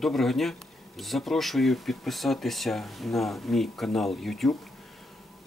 Доброго дня! Запрошую підписатися на мій канал YouTube.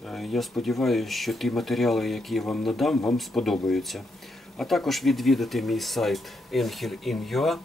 Е, Я сподіваюся, що ті матеріали, які я вам надам, вам сподобаються. А також відвідати мій сайт Enhil.in.ua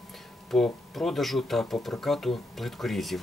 по продажу та по прокату плиткорізів.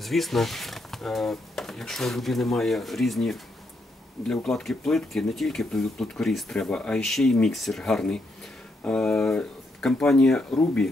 Звісно, е, якщо у людини має різні для укладки плитки, не тільки плиткоріз треба, а ще й міксер гарний. Е, Компанія Ruby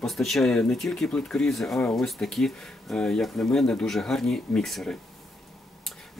постачає не тільки плиткорізи, а ось такі, е, як на мене, дуже гарні міксери.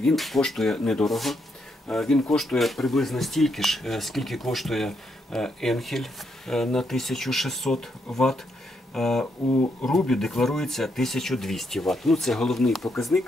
Він коштує недорого. Е, Він коштує приблизно стільки ж, е, скільки коштує е, Enhel е, на 1600 Вт. Е, У Ruby декларується 1200 Вт. Ну, це головний показник,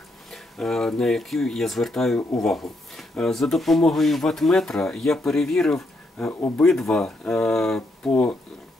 е, на який я звертаю увагу. Е, За допомогою ваттметра я перевірив е, обидва е, по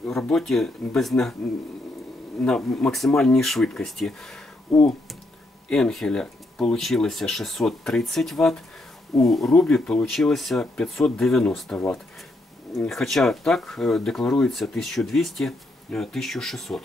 роботі без на, на максимальній швидкості. У Енхеля вийшло 630 Вт, у Рубі вийшло 590 Вт. Хоча так е, декларується 1200 е, 1600.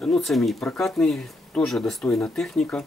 Ну, це мій прокатний, теж достойна техніка.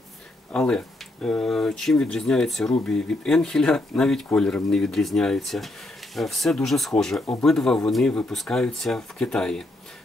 Але е, чим відрізняється Рубі від Енхеля, навіть кольором не відрізняється. Е, Все дуже схоже. Обидва вони випускаються в Китаї.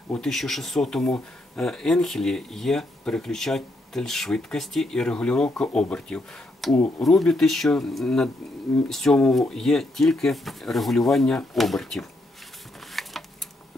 У 1600-му е, Енхелі є переключатель швидкості і регулювання обертів. У Рубі 1007 є тільки регулювання обертів.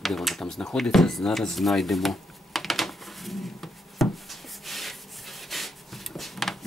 Де воно там знаходиться, зараз знайдемо.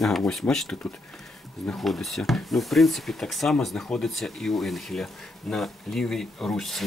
Ага, ось бачите, тут знаходиться. Ну, в принципі, так само знаходиться і у Енхеля на лівій ручці.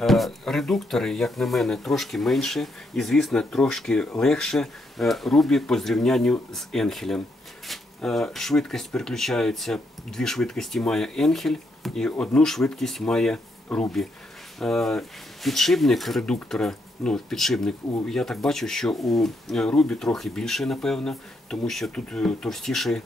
Е, Редуктори, як на мене, трошки менше і, звісно, трошки легше е, Рубі по зрівнянню з Енхелем. Е, Швидкість переключається, дві швидкості має Енхель і одну швидкість має Рубі. Е, Підшипник редуктора, ну, підшипник, у, я так бачу, що у е, Рубі трохи більше, напевно, тому що тут е, товстіший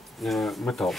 метал.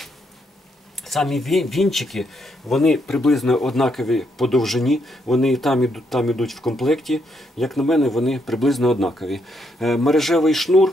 Самі вінчики, вони приблизно однакові по довжині, вони там ідуть, там ідуть в комплекті. Як на мене, вони приблизно однакові. Мережевий шнур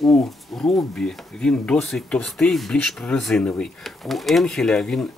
у Рубі він досить товстий, більш прорезиновий. У Енхеля він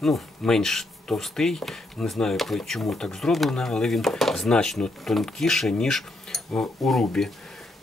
ну, менш товстий. Не знаю чому так зроблено, але він значно тонкіше, ніж е, у Рубі.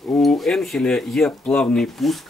У Енхеля є плавний пуск.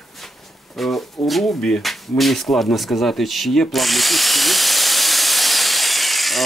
Е, У Рубі мені складно сказати, чи є плавний пуск, чи ні.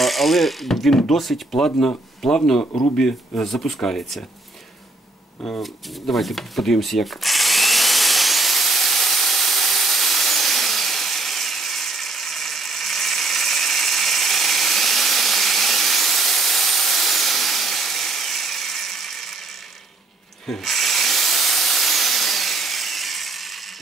Е, Але він досить плавно, плавно Рубі запускається. Давайте подивимося, як.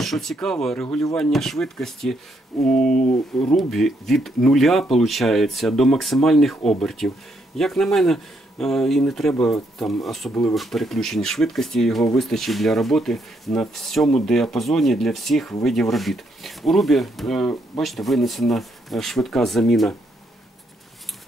Що цікаво, регулювання швидкості у рубі від нуля виходить, до максимальних обертів. Як на мене, е, і не треба там особливих переключень швидкості, його вистачить для роботи на всьому діапазоні для всіх видів робіт. У рубі, е, бачите, винесена е, швидка заміна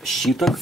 щиток.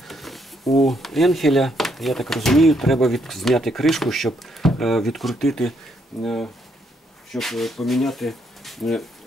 У Енхеля, я так розумію, треба від, зняти кришку, щоб е, відкрутити, е, щоб е, поміняти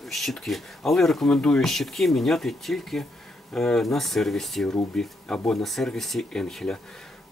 щитки. Але рекомендую щитки міняти тільки на сервісі Ruby або на сервісі Енхеля.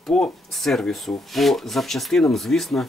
По сервісу, по запчастинам, звісно,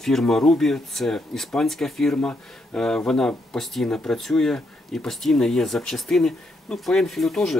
фірма Ruby це іспанська фірма, вона постійно працює і постійно є запчастини. Ну, по Енфілю теж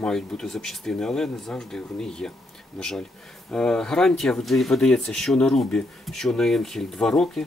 мають бути запчастини, але не завжди вони є, на жаль. Е, гарантія видається що на Рубі, що на Енхіль 2 роки.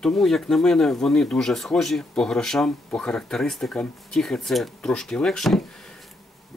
Тому, як на мене, вони дуже схожі по грошам, по характеристикам. Тільки це трошки легший,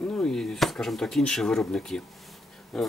ну і, скажімо так, інші виробники. Е,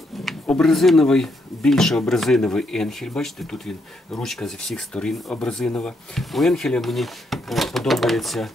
Обрезиновий, більше обрезиновий Енхель. Бачите, тут він ручка зі всіх сторін обрезинова. У Енхеля мені е, подобається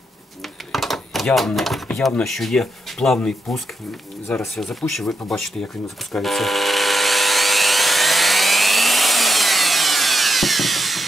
явно, явно, що є плавний пуск. Зараз я запущу, ви побачите, як він запускається.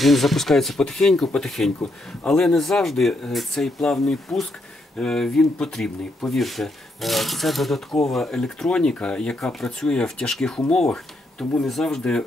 Він запускається потихеньку, потихеньку, але не завжди е, цей плавний пуск е, він потрібний. Повірте, е, це додаткова електроніка, яка працює в тяжких умовах, тому не завжди,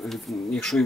якщо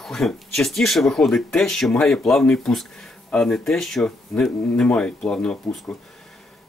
частіше виходить те, що має плавний пуск, а не те, що не, не має плавного пуску.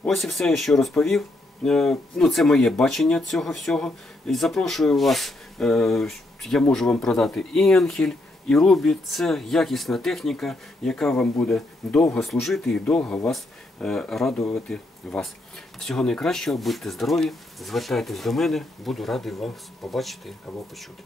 Ось і все, що розповів. Е, Ну, це моє бачення цього всього. Запрошую вас, е, я можу вам продати і Енхель, і Рубі. Це якісна техніка, яка вам буде довго служити і довго вас е, радувати вас. Всього найкращого, будьте здорові, звертайтесь до мене, буду радий вас побачити або почути.